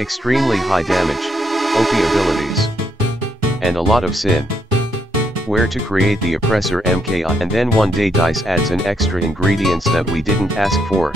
extremely high damage, OP abilities, and a lot of sin. Where to create the oppressor MKI and then one day DICE adds an extra ingredients that we didn't ask for.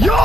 Yo!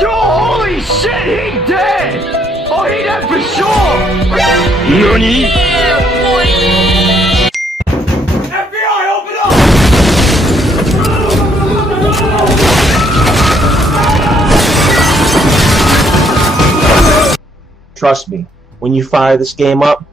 Yo, holy shit, he dead! Oh, he dead for sure! NANI? Trust me, when you fire this game up,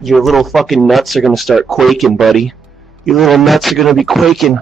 your little fucking nuts are gonna start quaking, buddy. Your little nuts are gonna be quaking.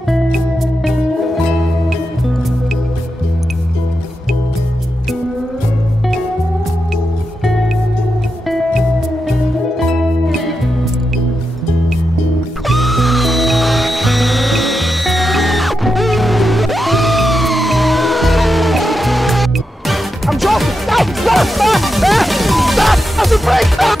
That's a break! Stop!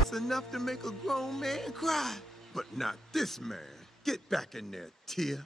It's enough to make a grown man cry, but not this man. Get back in there, Tia.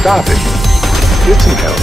Stop it. Get some help.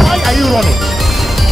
Why are you running?